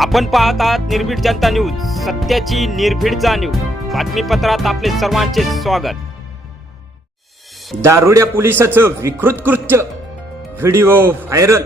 आपण पाहत आहात निर्भीड जनता न्यूज सत्याची निर्भीड जाणीव बातमीपत्रात आपले सर्वांचे स्वागत. दारुड्या पोलिसाचं विकृत कृत्य व्हिडिओ व्हायरल.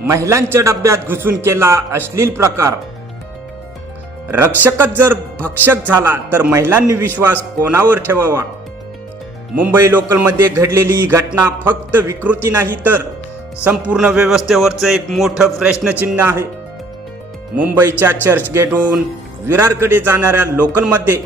महिलांच्या डब्यात घुसून केला अश्लील प्रकार. रक्षकच जर भक्षक झाला तर महिलांनी विश्वास कोणावर ठेवावा? मुंबई लोकलमध्ये घडलेली ही घटना फक्त विकृती नाही तर संपूर्ण व्यवस्थेवरचं एक मोठं प्रश्नचिन्ह आहे. मुंबईच्या चर्चगेटहून विरारकडे जाणाऱ्या लोकलमध्ये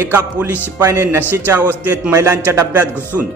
एका पोलीस शिपायाने नशेच्या अवस्थेत महिलांच्या डब्यात घुसून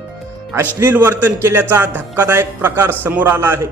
अश्लील वर्तन केल्याचा धक्कादायक प्रकार समोर आला आहे.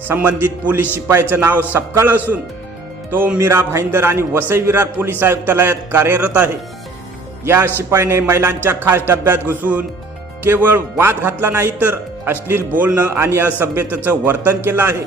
संबंधित पोलीस शिपायाचं नाव सपकाळ असून तो मीरा भाईंदर आणि वसई विरार पोलीस आयुक्तालयात कार्यरत आहे. या शिपाईने महिलांच्या खास डब्यात घुसून केवळ वाद घातला नाही तर अश्लील बोलणं आणि असभ्यतेचं वर्तन केलं आहे.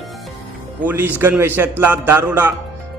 पोलीस गणवेशातला दारुडा.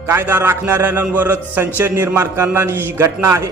कायदा राखणाऱ्यांवरच संशय निर्माण करणारी ही घटना आहे.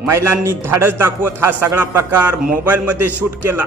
महिलांनी धाडस दाखवत हा सगळा प्रकार मोबाईलमध्ये शूट केला.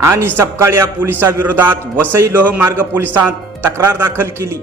आणि सपकाळ या पोलिसाविरोधात वसई लोहमार्ग पोलिसांत तक्रार दाखल केली.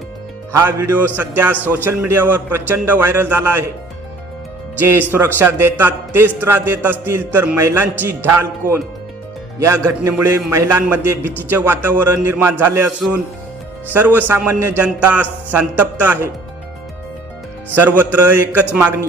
हा व्हिडिओ सध्या सोशल मीडियावर प्रचंड व्हायरल झाला आहे. जे सुरक्षा देतात तेच त्रास देत असतील तर महिलांची ढाल कोण? या घटनेमुळे महिलांमध्ये भीतीचे वातावरण निर्माण झाले असून सर्वसामान्य जनता संतप्त आहे. सर्वत्र एकच मागणी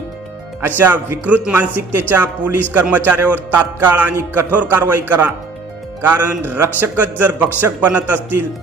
अशा विकृत मानसिकतेच्या पोलीस कर्मचाऱ्यावर तात्काळ आणि कठोर कारवाई करा. कारण रक्षकच जर भक्षक बनत असतील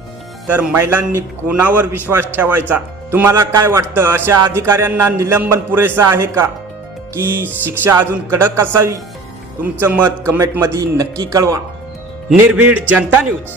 तर महिलांनी कोणावर विश्वास ठेवायचा? तुम्हाला काय वाटतं? अशा अधिकाऱ्यांना निलंबन पुरेसं आहे का? की शिक्षा अजून कडक असावी? तुमचं मत कमेंटमध्ये नक्की कळवा. निर्भीड जनता न्यूज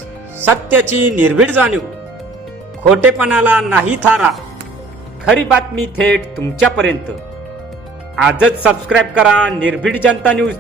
सत्याची निर्भीड जाणीव. खोटेपणाला नाही थारा. खरी बातमी थेट तुमच्यापर्यंत. आजच सबस्क्राईब करा निर्भीड जनता न्यूज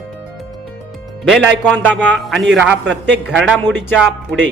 बेल आयकॉन दाबा आणि राहा प्रत्येक घडामोडीच्या पुढे.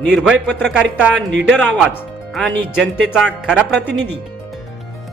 निर्भय पत्रकारिता निडर आवाज आणि जनतेचा खरा प्रतिनिधी.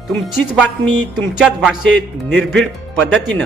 तुमचीच बातमी तुमच्याच भाषेत निर्भीड पद्धतीनं.